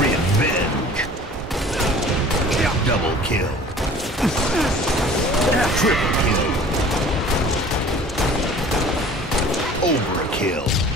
Revenge. Double kill. Triple kill. Overkill.